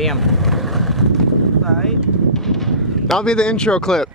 Bam. Alright. That'll be the intro clip.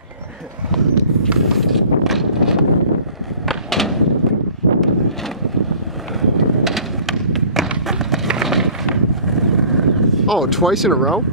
Oh, twice in a row?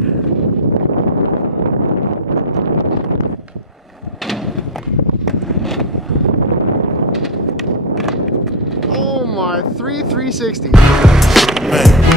Oh my, three 360. Man.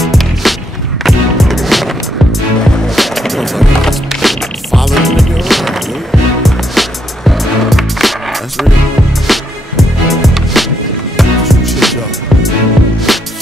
Feels like following the nigga around,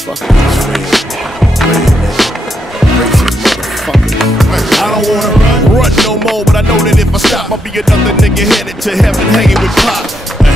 motherfuckers. I don't wanna run no more, but I know that if I stop, I'll be another nigga headed to heaven hanging with pop.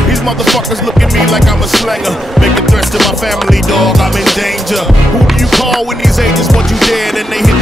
These motherfuckers look at me like I'm a slanger. Making threats to my family, dog. I'm in danger. Who do you call when these agents want you dead? And they hit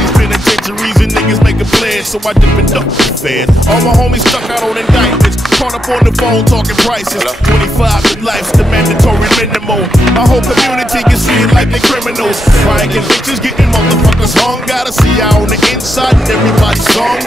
pledge. So I dip and duck the fed. All my homies stuck out on indictments. Caught up on the phone talking prices. 25 to life's the mandatory minimum. My whole community gets treated like they criminals. Crying convictions, getting motherfuckers hung. Gotta see out on the inside and everybody's song.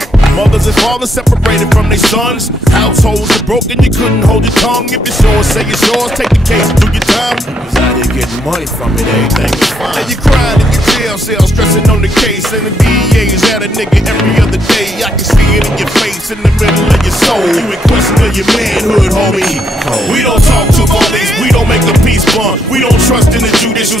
Mothers and fathers separated from their sons. Households are broken, you couldn't hold your tongue. If it's yours, say it's yours. Take the case, do your time. He's out here getting money from it, everything is fine. And you crying in your jail cell, stressing on the case. And the DEA is at a nigga every other day. I can see it in your face, in the middle of your soul. You in question of your manhood, homie. We don't talk to police, we don't make a peace bond. We don't trust in the judicial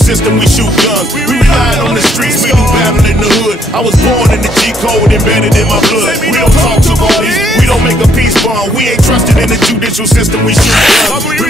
system, we shoot guns. We rely on the streets, we do battle in the hood. I was born in the G code, embedded in my blood. We don't talk to police, we don't make a peace bond. We ain't trusted in the judicial system, we shoot guns.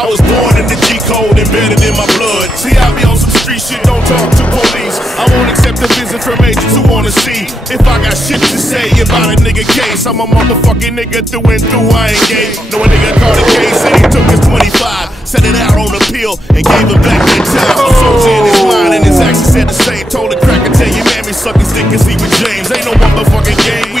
Shit, don't talk to police. I won't accept a visit from agents who wanna see if I got shit to say about a nigga case. I'm a motherfucking nigga through and through, I ain't gay. No a nigga caught a case and he took his 25, set it out on appeal and gave it back to town. So in his mind and his actions said the same. Told the cracker, tell your mammy sucking stick and see with James. Ain't no motherfucking game, we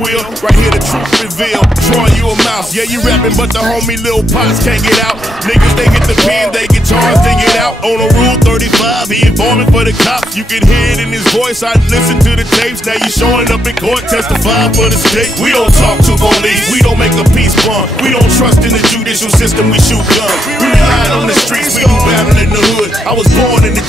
squeal. Right here, the truth revealed. Drawing you a mouse, yeah, you rapping, but the homie Lil Pots can't get out. Niggas, they get the pen, they get charged, they get out. On a rule 35, he informing for the cops. You can hear it in his voice, I listen to the tapes. Now you showing up in court, testifying for the state. We don't talk to police, we don't make a peace bond. We don't trust in the judicial system, we shoot guns. We rely on the streets, we do battle in the hood. I was born in the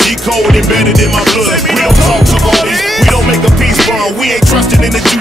G code, embedded in my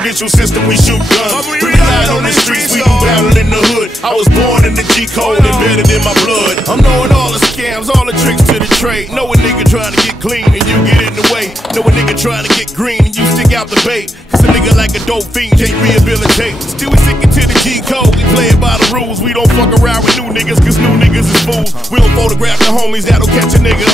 judicial system, we shoot guns. We rely on the streets, we battle in the hood. I was born in the G code, embedded in my blood. I'm knowing all the scams, all the tricks to the trade. Know a nigga trying to get clean and you get in the way. Know a nigga trying to get green and you stick out the bait. Cause a nigga like a dope fiend can't rehabilitate. Still we sticking to the G code, we play it by the rules. We don't fuck around with new niggas cause new niggas is fools. We don't photograph the homies that'll catch a nigga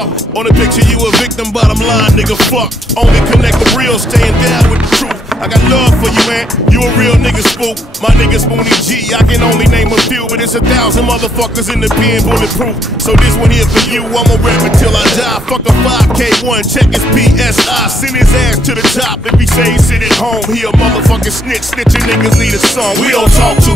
up. On the picture you a victim, bottom line nigga fuck. Only connect the real, staying down with the truth. I got love for you, man. You a real nigga spook. My nigga Spoonie G. I can only name a few, but it's a thousand motherfuckers in the pen bulletproof. So this one here for you. I'ma rap until I die. Fuck a 5K1, check his PSI. Send his ass to the top. If he say he sit at home, he a motherfucking snitch. Snitching niggas need a song. We don't talk to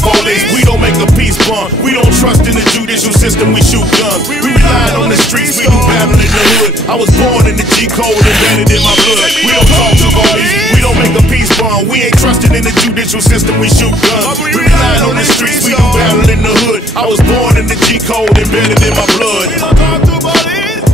police. We don't make a peace bond. We don't trust in the judicial system. We shoot guns. We rely on the streets. We do battle in the hood. I was born in the G code, embedded in my blood. We don't talk to police. We don't make a We ain't trusting in the judicial system. We shoot guns. We rely on the streets. We do battle in the hood. I was born in the G code, embedded in my blood. We don't talk to police.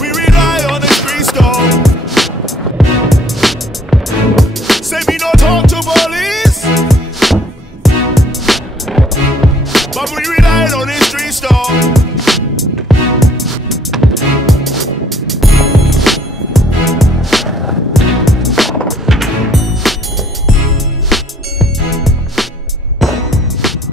We rely on the streets, dog. Say we don't talk to police. But we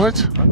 What?